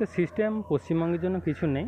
তো সিস্টেম পশ্চিমবঙ্গের জন্য কিছু নেই।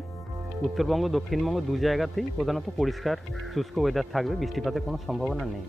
উত্তরবঙ্গ, দক্ষিণবঙ্গ দু জায়গাতেই প্রধানত পরিষ্কার, শুষ্ক ওয়েদার থাকবে, বৃষ্টিপাতের কোনো সম্ভাবনা নেই।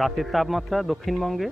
রাতের তাপমাত্রা দক্ষিণবঙ্গে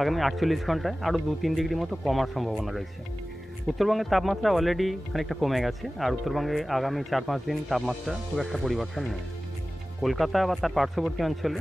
আগামী আটচল্লিশ ঘন্টায় আরও দু তিন ডিগ্রি মতো কমার সম্ভাবনা রয়েছে। উত্তরবঙ্গের তাপমাত্রা অলরেডি খানিকটা কমে গেছে, আর উত্তরবঙ্গে আগামী চার পাঁচ দিন তাপমাত্রা খুব একটা পরিবর্তন নেই। কলকাতা বা তার পার্শ্ববর্তী অঞ্চলে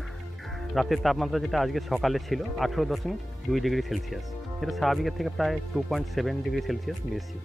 রাতের তাপমাত্রা যেটা আজকে সকালে ছিল আঠেরো দশমিক দুই ডিগ্রি সেলসিয়াস। এটা স্বাভাবিকের থেকে প্রায় two point seven degree Celsius বেশি।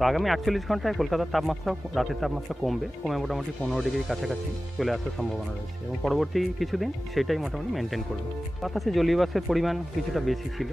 তো আগামী আটচল্লিশ ঘন্টায় কলকাতার তাপমাত্রা রাতের তাপমাত্রা কমবে। কমে মোটামুটি পনেরো ডিগ্রির কাছাকাছি চলে আসার সম্ভাবনা রয়েছে এবং পরবর্তী কিছুদিন সেটাই মোটামুটি মেনটেন করবে। বাতাসে জলীয় বাষ্পের পরিমাণ কিছুটা বেশি ছিল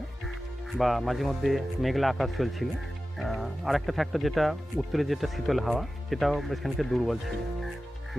বা মাঝে মধ্যে মেঘলা আকাশ চলছিল। আর একটা ফ্যাক্টর যেটা, উত্তরে যেটা শীতল হাওয়া, সেটাও বেশ দুর্বল ছিল।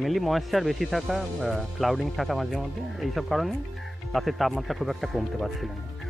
মেনলি ময়েশ্চার বেশি থাকা ক্লাউডিং থাকা মাঝে মধ্যে, এইসব কারণে রাতের তাপমাত্রা খুব একটা কমতে পারছিল না।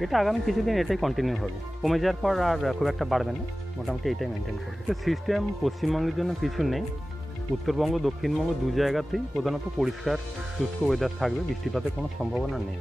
এটা আগামী কিছুদিন এটাই কন্টিনিউ হবে। কমে যাওয়ার পর আর খুব একটা বাড়বে না, মোটামুটি এটাই মেনটেন করবে। তো সিস্টেম পশ্চিমবঙ্গের জন্য কিছু নেই। উত্তরবঙ্গ, দক্ষিণবঙ্গ দু জায়গাতেই প্রধানত পরিষ্কার, শুষ্ক ওয়েদার থাকবে, বৃষ্টিপাতের কোনো সম্ভাবনা নেই।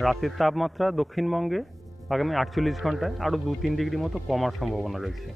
রাতের তাপমাত্রা দক্ষিণবঙ্গে আগামী আটচল্লিশ ঘন্টায় আরও দু তিন ডিগ্রি মতো কমার সম্ভাবনা রয়েছে।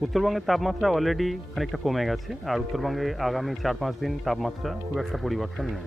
উত্তরবঙ্গের তাপমাত্রা অলরেডি খানিকটা কমে গেছে, আর উত্তরবঙ্গে আগামী চার পাঁচ দিন তাপমাত্রা খুব একটা পরিবর্তন নেই।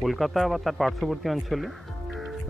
কলকাতা বা তার পার্শ্ববর্তী অঞ্চলে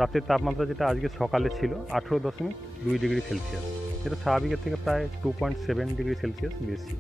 রাতের তাপমাত্রা যেটা আজকে সকালে ছিল আঠেরো দশমিক দুই ডিগ্রি সেলসিয়াস এটা স্বাভাবিকের থেকে প্রায় two point seven degree Celsius বেশি।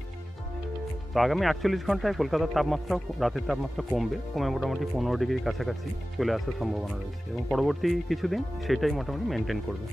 তো আগামী আটচল্লিশ ঘন্টায় কলকাতার তাপমাত্রা রাতের তাপমাত্রা কমবে, কমে মোটামুটি পনেরো ডিগ্রির কাছাকাছি চলে আসার সম্ভাবনা রয়েছে এবং পরবর্তী কিছুদিন সেটাই মোটামুটি মেনটেন করবে।